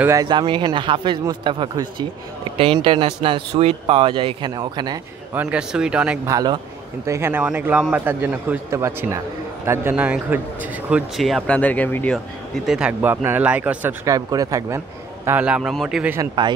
তো গাইজ আমি এখানে হাফেজ মুস্তাফা খুঁজছি। একটা ইন্টারন্যাশনাল সুইট পাওয়া যায় এখানে, ওখানে। ওখানকার সুইট অনেক ভালো, কিন্তু এখানে অনেক লম্বা, তার জন্য খুঁজতে পারছি না। তার জন্য আমি খুঁজছি খুঁজছি, আপনাদেরকে ভিডিও দিতে থাকব। আপনারা লাইক আর সাবস্ক্রাইব করে থাকবেন, তাহলে আমরা মোটিভেশন পাই।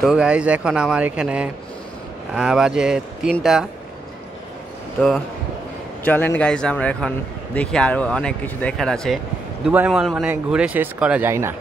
তো গাইজ এখন আমার এখানে বাজে তিনটা। তো চলেন গাইজ আমরা এখন দেখি আরও অনেক কিছু দেখার আছে। দুবাই মল মানে ঘুরে শেষ করা যায় না।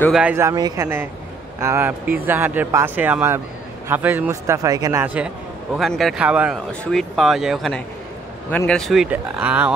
তো গাইজ আমি এখানে পিৎজা হাটের পাশে আমার হাফেজ মুস্তাফা এখানে আছে। ওখানকার খাবার সুইট পাওয়া যায় ওখানে। ওখানকার সুইট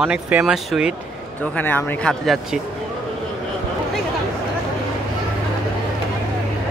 অনেক ফেমাস সুইট তো ওখানে আমি খাতে যাচ্ছি।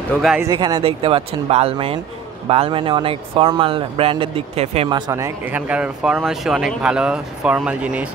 তো গাইজ এখানে দেখতে পাচ্ছেন বালম্যান বালম্যানে অনেক ফর্মাল ব্র্যান্ডের দিক থেকে ফেমাস অনেক। এখানকার ফর্মাল শু অনেক ভালো ফর্মাল জিনিস।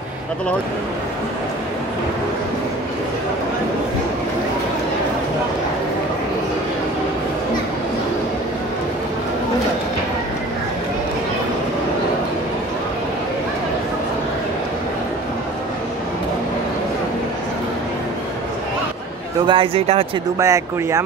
তো গাইজ এটা হচ্ছে দুবাই অ্যাকুরিয়াম।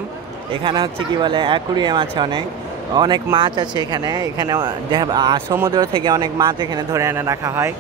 এখানে হচ্ছে কি বলে, অ্যাকুরিয়াম আছে অনেক। অনেক মাছ আছে এখানে। এখানে সমুদ্র থেকে অনেক মাছ এখানে ধরে এনে রাখা হয়।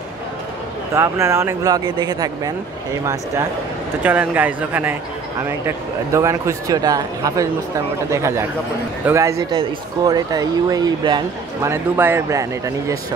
তো আপনারা অনেক ব্লগে দেখে থাকবেন এই মাছটা। তো চলেন গাইজ ওখানে আমি একটা দোকান খুঁজছি, ওটা হাফেজ মুস্তাফ, ওটা দেখা যাক। তো গাইজ এটা স্কোর এটা ইউএই ব্র্যান্ড মানে দুবাইয়ের ব্র্যান্ড এটা নিজস্ব।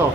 তো?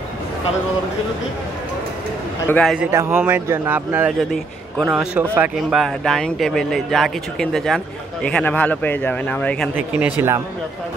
তো গাইজ এটা হোমের জন্য আপনারা যদি কোনো সোফা কিংবা ডাইনিং টেবিল যা কিছু কিনতে চান, এখানে ভালো পেয়ে যাবেন। আমরা এখান থেকে কিনেছিলাম।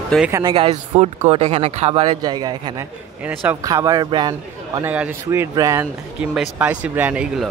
তো এখানে গাইজ ফুড কোর্ট এখানে খাবারের জায়গা এখানে। এখানে সব খাবারের ব্র্যান্ড অনেক আছে সুইট ব্র্যান্ড কিংবা স্পাইসি ব্র্যান্ড এইগুলো।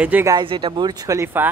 এই যে গাইজ এটা বুর্জ খলিফা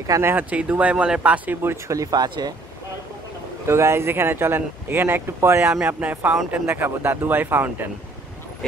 এখানে হচ্ছে দুবাই মলের পাশেই বুর্জ খলিফা আছে। তো গাইজ এখানে চলেন। এখানে একটু পরে আমি আপনার ফাউন্টেন দেখাবো, দা দুবাই ফাউন্টেন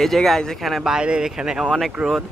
এই যে গাইজ এখানে বাইরে এখানে অনেক রোদ।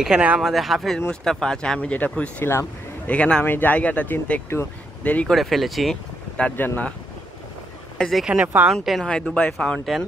এখানে আমাদের হাফেজ মুস্তাফা আছে, আমি যেটা খুঁজছিলাম। এখানে আমি জায়গাটা চিনতে একটু দেরি করে ফেলেছি, তার জন্য। এখানে ফাউন্টেন হয় দুবাই ফাউন্টেন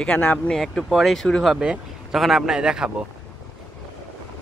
এখানে আপনি একটু পরেই শুরু হবে, তখন আপনাকে দেখাবো।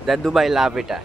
দ্য দুবাই লাভ এটা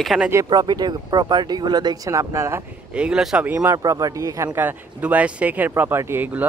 এখানে যে প্রপার্টি প্রপার্টিগুলো দেখছেন আপনারা এইগুলো সব ইমার প্রপার্টি এখানকার দুবাইয়ের শেখের প্রপার্টি এইগুলো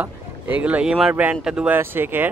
এইগুলো ইমার ব্র্যান্ডটা দুবাই শেখের।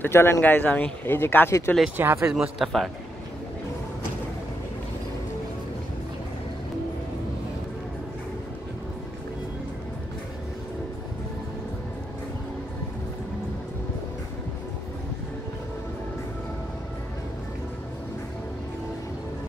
তো চলেন গাইজ আমি এই যে কাছে চলে এসেছি হাফেজ মুস্তাফার।